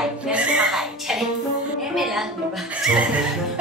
hide. Meron ka hide. Charing. Eme lang, di ba?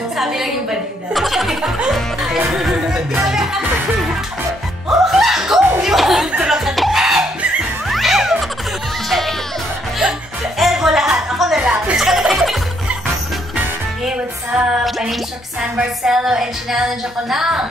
Sabi lang yung badida. Oh, go! Di ba? Tulog ka. Elmo lahat. Ako na lang. Hey, what's up? My name is Roxanne Barcelo and challenge ako ng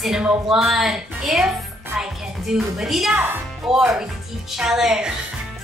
Cinema 1 if I can do Badida or with the teeth challenge.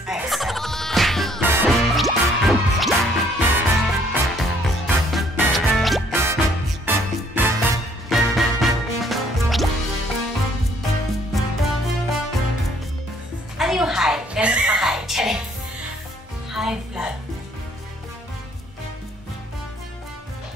Alright, so. Ano yung high? Ganun ka high. Blood.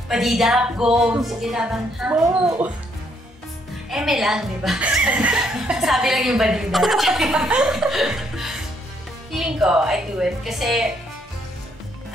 Badida, go! Sige, laban ha? Wow! Eme lang, di ba? Sabi lang yung badida. Feeling ko, I do it. Kasi,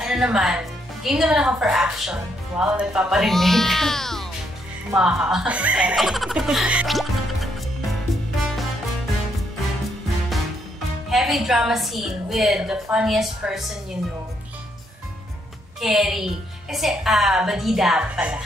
ano naman, game naman ako for action. Wow, nagpaparinig. Maha. Heavy drama scene with the funniest person you know. Kerry. Kasi, ah, badida pala.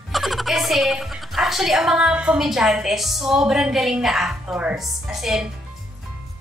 Kasi, actually, ang mga komedyante, sobrang galing na actors. As in,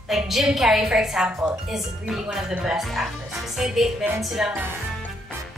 like Jim Carrey, for example, is really one of the best actors. Kasi they, meron silang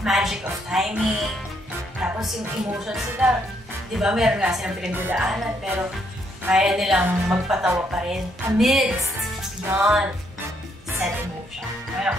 magic of timing. Tapos yung emotions nila, di ba, meron nga silang pinagdadaanan, pero kaya nilang magpatawa pa rin amidst beyond set emotion. Well,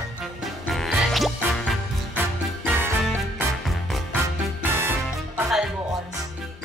pakalbo on screen.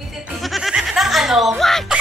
With the teeth. Nang ano? What?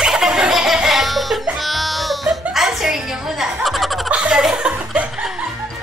Answerin niyo muna. Nang ano?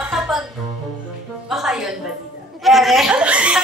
baka pag... Baka yun, Badida. Ere.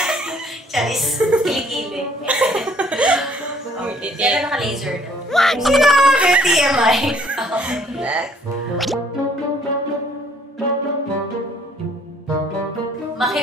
Charis. Kilikili. Okay. Naka-laser na. What? Sinabi! TMI. Next.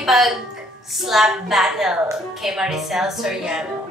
Makipag-slap battle kay Maricel Soriano.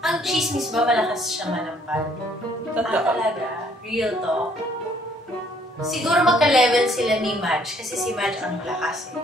Ang chismis ba malakas siya manampal? Ah, Totoo. talaga? Real talk? Siguro magka-level sila ni Madge kasi si Madge ang malakas eh.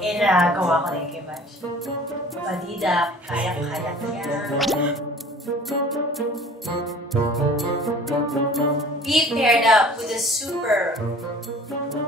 Eh, nagawa ko na yun kay Madge. Badida, kaya-kaya niya. Be paired up with a super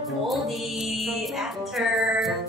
oldie actor.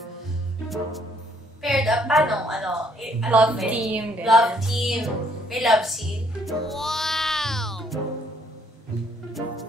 Paired up, paano? Ano? Eh, ano Love ba? team. ganyan. Love team. May love scene. Wow!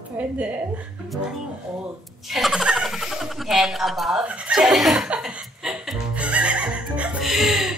Pwede. Ano yung old? 10 above?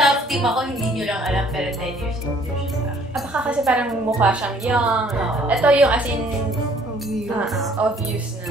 Naka-love team ako, hindi nyo lang alam, pero 10 years old siya sa akin. Ah, baka kasi parang mukha siyang young. Oo. Ito yung as in, ah, ah, obvious na.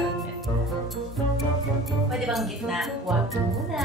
Pwede bang gitna? Huwag muna.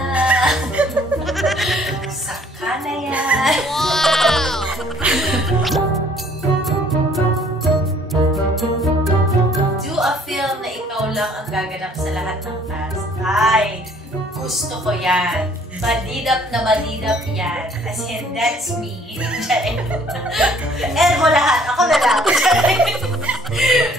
Saka na yan. Do a film na ikaw lang ang gaganap sa lahat ng cast. Ay, gusto ko yan. Badidap na badidap yan. As in, that's me. Elmo lahat. Ako na lang.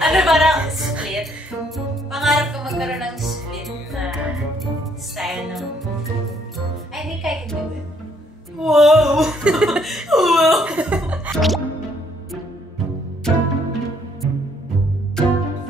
ano ba ng split? Pangarap ko magkaroon ng split na style ng... I think I can do it. Wow! wow!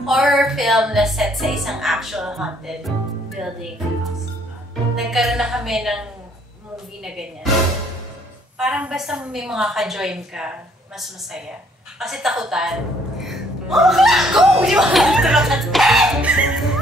Horror film na set sa isang actual haunted building house. Nagkaroon na kami ng movie na ganyan. Parang basta may mga ka-join ka, mas masaya. Kasi takutan. Oh, go! Di ba?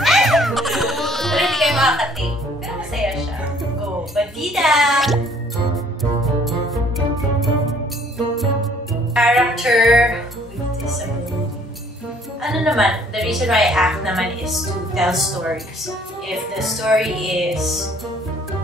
naman, the reason why I act naman is to tell stories. If the story is,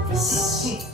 is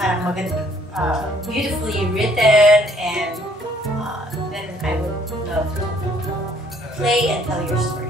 parang maganda, uh, beautifully written and uh, then I would love to play and tell your story.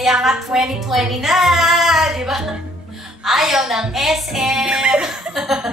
Kaya nga 2020 na, di ba? Ayaw ng SM,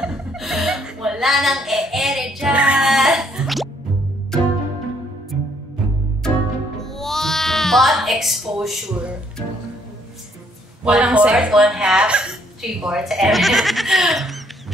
Wala nang e-ere dyan. Wow! Butt exposure. One Walang fourth, sex. one half, three fourths, ere.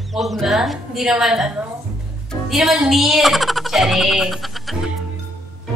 Huwag na. Hindi naman ano. Hindi naman need. Charing.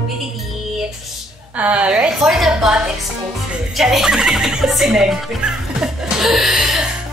Bitibit. Uh, Alright. For the butt exposure.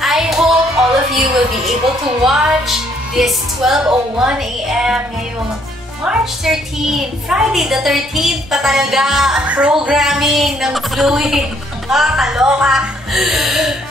I hope all of you will be able to watch this 12.01 a.m. ngayong March 13, Friday the 13th pa talaga ang programming ng Fluid. Nakakaloka.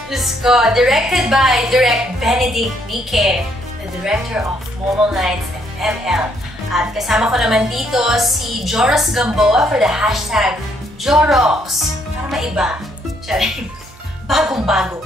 Diyos ko. Directed by Direct Benedict Mike, the director of Mobile Nights and ML. At kasama ko naman dito si Joros Gamboa for the hashtag Jorox. Para maiba. Charing. Bagong-bago.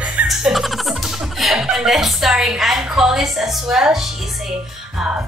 and then starring Anne Collis as well. She is a, uh,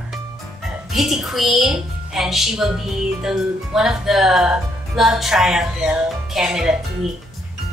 a beauty queen and she will be the one of the love triangle Camilati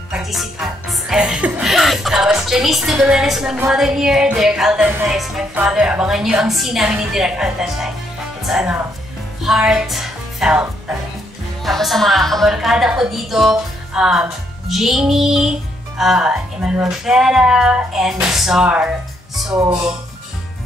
participants. Tapos Janice Belen is my mother here. Derek Altantay is my father. Abangan niyo ang scene namin ni Derek Altantay. It's ano, heartfelt. talaga. Tapos ang mga kabarkada ko dito, um, Jamie, uh, Emmanuel Vera, and Zar. So,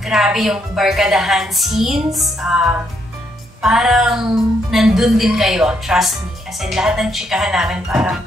grabe yung barkadahan scenes. Um, parang nandun din kayo, trust me. As in, lahat ng chikahan namin parang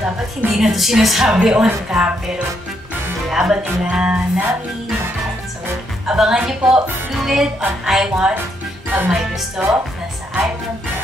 dapat hindi na to sinasabi on cam, pero nilaban nila namin abangan niyo po Fluid on I Want. Pag may gusto, nasa I Want na.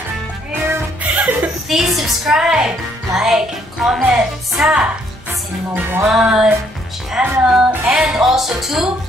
Please subscribe, like, and comment sa Cinema One channel and also to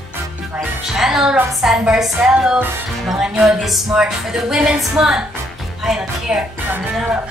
my channel, Roxanne Barcelo. Abangan nyo this March for the Women's Month. Pilot Care coming up.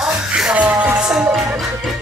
Oh,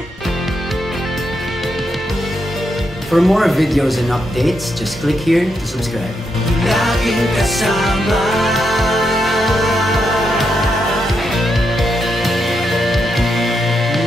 For more videos and updates, just click here to subscribe. Laging kasama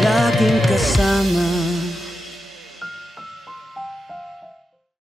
Laging kasama